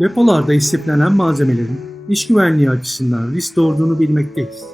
Depolarda istenilen malzemelerin iş güvenliği açısından risk doğurduğunu bilmekteyiz.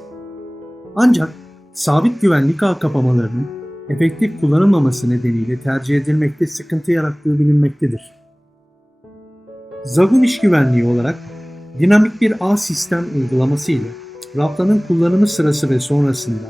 Ancak sabit güvenlik ağ kapamalarının efektif kullanılmaması nedeniyle tercih edilmekte sıkıntı yarattığı bilinmektedir. Zagun iş güvenliği olarak dinamik bir ağ sistem uygulaması ile raftanın kullanımı sırası ve sonrasında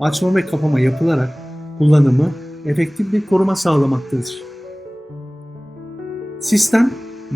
açma ve kapama yapılarak kullanımı efektif bir koruma sağlamaktadır. Sistem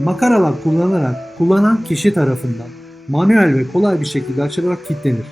makaralar kullanılarak kullanan kişi tarafından manuel ve kolay bir şekilde açılarak kilitlenir.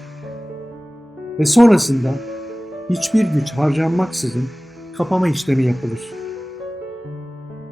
Ve sonrasında hiçbir güç harcanmaksızın kapama işlemi yapılır.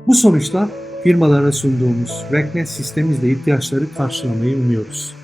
Bu sonuçla firmalara sunduğumuz RECNET sistemimizle ihtiyaçları karşılamayı umuyoruz.